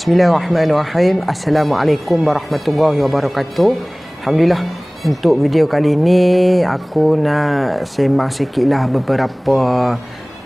Bismillahirrahmanirrahim. Assalamualaikum warahmatullahi wabarakatuh. Alhamdulillah untuk video kali ini aku nak sembang sikitlah beberapa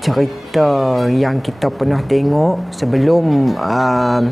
cerita yang kita pernah tengok sebelum uh,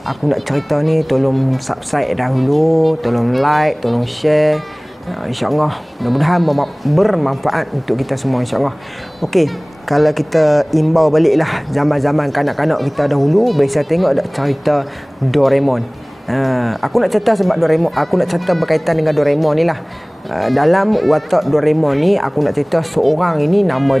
aku nak cerita ni tolong subscribe dahulu, tolong like, tolong share. Uh, InsyaAllah mudah-mudahan bermanfaat untuk kita semua insyaAllah. Okey, kalau kita imbau baliklah zaman-zaman kanak-kanak kita dahulu biasa tengok ada cerita Doraemon. Ha, aku nak cerita sebab Doraemon, aku nak cerita berkaitan dengan Doraemon ni lah. Uh, dalam watak Doraemon ni aku nak cerita seorang ini nama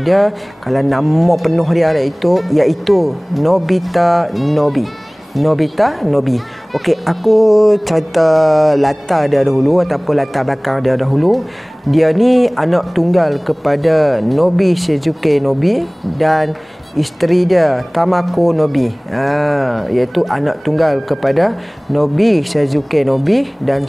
dia kalau nama penuh dia iaitu iaitu Nobita Nobi. Nobita Nobi. Okey, aku cerita latar dia dahulu ataupun latar belakang dia dahulu. Dia ni anak tunggal kepada Nobi Shizuke Nobi dan isteri dia Tamako Nobi. Ha, iaitu anak tunggal kepada Nobi Shizuke Nobi dan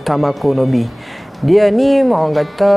Tamako Nobi. Dia ni orang kata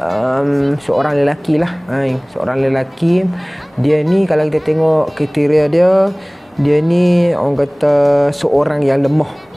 um, seorang lelaki lah. Ha, seorang lelaki. Dia ni kalau kita tengok kriteria dia, dia ni orang kata seorang yang lemah.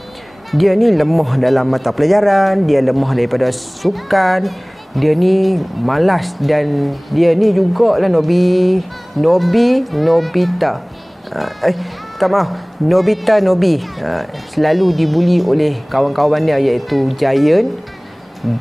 Dia ni lemah dalam mata pelajaran, dia lemah daripada sukan, dia ni malas dan dia ni jugalah Nobi Nobi Nobita. Uh, eh tak maaf Nobita Nobi. Uh, selalu dibuli oleh kawan-kawan dia iaitu Giant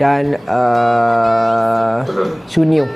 dan uh, Sunio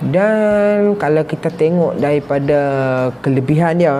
dan kalau kita tengok daripada kelebihan dia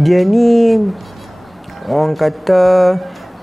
dia ni orang kata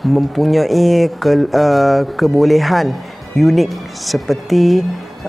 mempunyai ke, uh, kebolehan unik seperti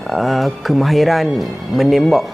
uh, kemahiran menembak.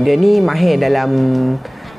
Dia ni mahir dalam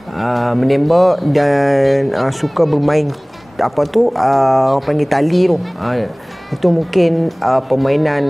uh, menembak dan uh, suka bermain apa tu uh, panggil tali tu. Uh, itu mungkin uh, permainan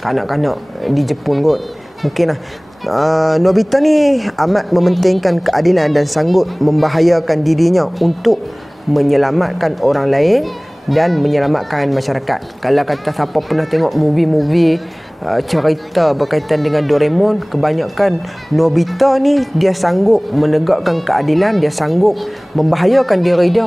kanak-kanak di Jepun kot. Mungkin lah. Uh, Nobita ni amat mementingkan keadilan dan sanggup membahayakan dirinya untuk menyelamatkan orang lain dan menyelamatkan masyarakat. Kalau kata siapa pernah tengok movie-movie uh, cerita berkaitan dengan Doraemon, kebanyakan Nobita ni dia sanggup menegakkan keadilan, dia sanggup membahayakan diri dia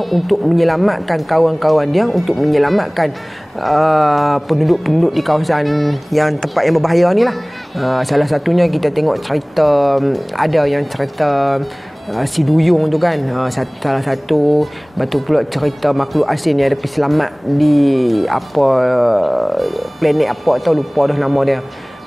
untuk menyelamatkan kawan-kawan dia, untuk menyelamatkan uh, penduduk-penduduk di kawasan yang tempat yang berbahaya ni lah. Uh, salah satunya kita tengok cerita ada yang cerita uh, si duyung tu kan uh, salah satu batu pula cerita makhluk asing yang ada pergi selamat di apa uh, planet apa atau lupa dah nama dia.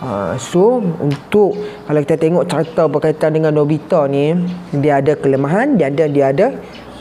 Uh, so untuk kalau kita tengok cerita berkaitan dengan Nobita ni dia ada kelemahan dia ada dia ada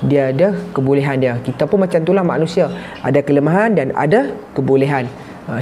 dia ada kebolehan dia. Kita pun macam itulah manusia. Ada kelemahan dan ada kebolehan.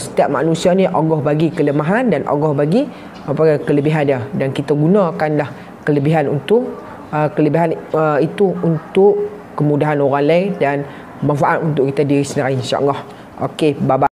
Setiap manusia ni Allah bagi kelemahan dan Allah bagi apa kelebihan dia. Dan kita gunakanlah kelebihan untuk uh, kelebihan uh, itu untuk kemudahan orang lain dan manfaat untuk kita diri sendiri insya-Allah. Okey, bye bye.